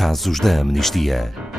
casos da amnistia.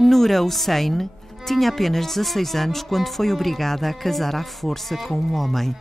Nura Hussein tinha apenas 16 anos quando foi obrigada a casar à força com um homem.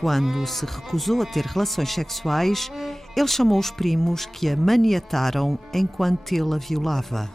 Quando se recusou a ter relações sexuais, ele chamou os primos que a maniataram enquanto ele a violava.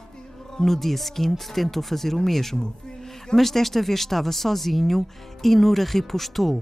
No dia seguinte, tentou fazer o mesmo. Mas desta vez estava sozinho e Nura ripostou,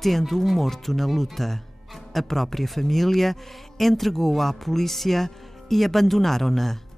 tendo-o morto na luta. A própria família entregou-a à polícia e abandonaram-na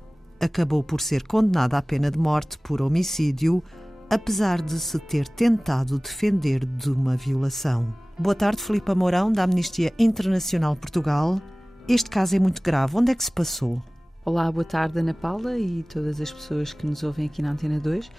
acabou por ser condenada à pena de morte por homicídio, apesar de se ter tentado defender de uma violação. Boa tarde, Filipe Mourão, da Amnistia Internacional Portugal. Este caso é muito grave. Onde é que se passou? Olá, boa tarde, Ana Paula e todas as pessoas que nos ouvem aqui na Antena 2.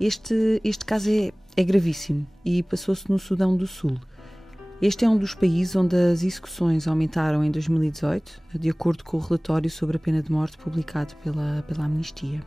Este, este caso é, é gravíssimo e passou-se no Sudão do Sul. Este é um dos países onde as execuções aumentaram em 2018, de acordo com o relatório sobre a pena de morte publicado pela, pela Amnistia.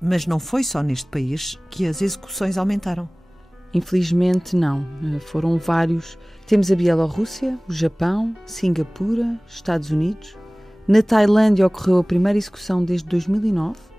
Mas não foi só neste país que as execuções aumentaram. Infelizmente, não. Foram vários. Temos a Bielorrússia, o Japão, Singapura, Estados Unidos. Na Tailândia ocorreu a primeira execução desde 2009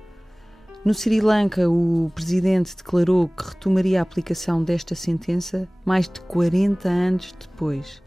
no Sri Lanka, o presidente declarou que retomaria a aplicação desta sentença mais de 40 anos depois.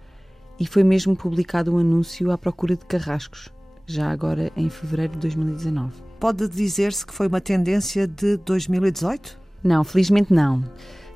E foi mesmo publicado um anúncio à procura de carrascos, já agora em fevereiro de 2019. Pode dizer-se que foi uma tendência de 2018? Não, felizmente não.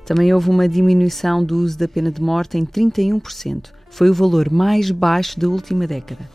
Também houve uma diminuição do uso da pena de morte em 31%. Foi o valor mais baixo da última década.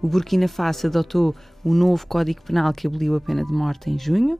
O Burkina Faso adotou o novo Código Penal que aboliu a pena de morte em junho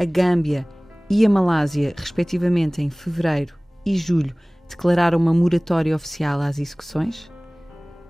a Gâmbia e a Malásia, respectivamente em fevereiro e julho, declararam uma moratória oficial às execuções.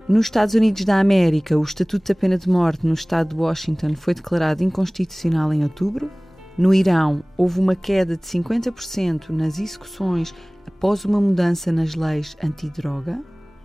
Nos Estados Unidos da América, o Estatuto da Pena de Morte no estado de Washington foi declarado inconstitucional em outubro. No Irão, houve uma queda de 50% nas execuções após uma mudança nas leis antidroga.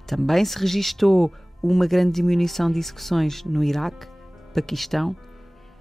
Também se registrou uma grande diminuição de execuções no Iraque, Paquistão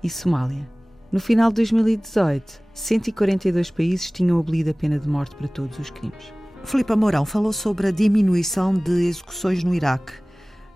e Somália. No final de 2018, 142 países tinham abolido a pena de morte para todos os crimes. Filipe Mourão falou sobre a diminuição de execuções no Iraque.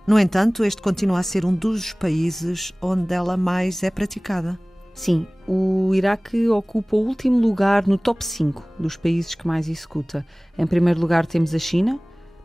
No entanto, este continua a ser um dos países onde ela mais é praticada. Sim, o Iraque ocupa o último lugar no top 5 dos países que mais executa. Em primeiro lugar temos a China,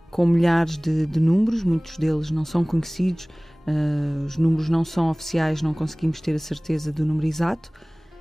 com milhares de, de números, muitos deles não são conhecidos, Uh, os números não são oficiais, não conseguimos ter a certeza do número exato.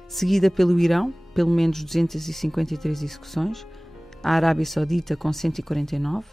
Seguida pelo Irão, pelo menos 253 execuções. A Arábia Saudita, com 149.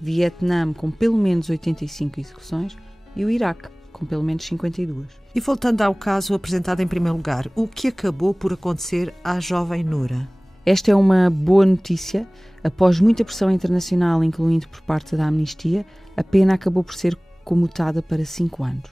Vietnã, com pelo menos 85 execuções. E o Iraque, com pelo menos 52. E voltando ao caso apresentado em primeiro lugar, o que acabou por acontecer à jovem Nura? Esta é uma boa notícia. Após muita pressão internacional, incluindo por parte da Amnistia, a pena acabou por ser comutada para 5 anos.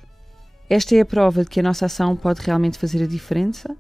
Esta é a prova de que a nossa ação pode realmente fazer a diferença.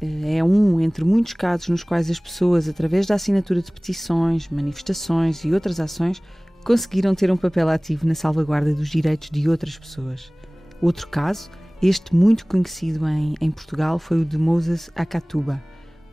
É um entre muitos casos nos quais as pessoas, através da assinatura de petições, manifestações e outras ações, conseguiram ter um papel ativo na salvaguarda dos direitos de outras pessoas. Outro caso, este muito conhecido em, em Portugal, foi o de Moses Akatuba,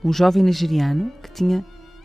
um jovem nigeriano que tinha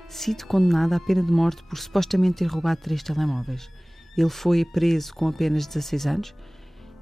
sido condenado à pena de morte por supostamente ter roubado três telemóveis. Ele foi preso com apenas 16 anos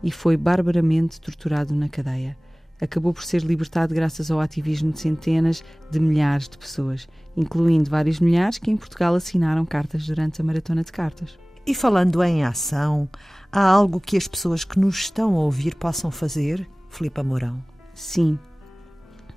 e foi barbaramente torturado na cadeia. Acabou por ser libertado graças ao ativismo de centenas de milhares de pessoas, incluindo vários milhares que em Portugal assinaram cartas durante a maratona de cartas. E falando em ação, há algo que as pessoas que nos estão a ouvir possam fazer, Filipe Mourão? Sim.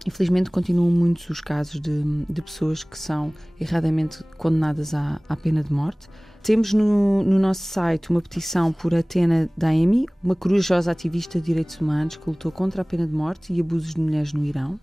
Infelizmente continuam muitos os casos de, de pessoas que são erradamente condenadas à, à pena de morte. Temos no, no, nosso site uma petição por Atena Daemi, uma corajosa ativista de direitos humanos que lutou contra a pena de morte e abusos de mulheres no Irão.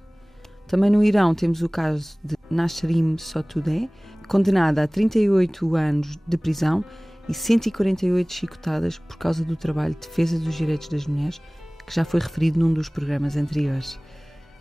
Também no Irão temos o caso de Nasrin Sotoudeh, condenada a 38 anos de prisão e 148 chicotadas por causa do trabalho de defesa dos direitos das mulheres, que já foi referido num dos programas anteriores.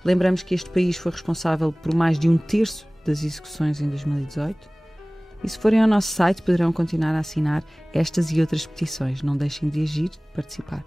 Lembramos que este país foi responsável por mais de um terço das execuções em 2018. E se forem ao nosso site, poderão continuar a assinar estas e outras petições. Não deixem de agir, participar.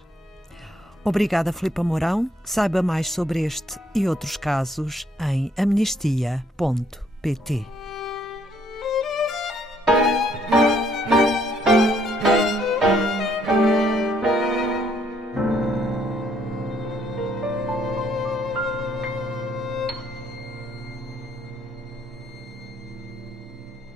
Obrigada, Filipe Mourão. Saiba mais sobre este e outros casos em amnistia.pt.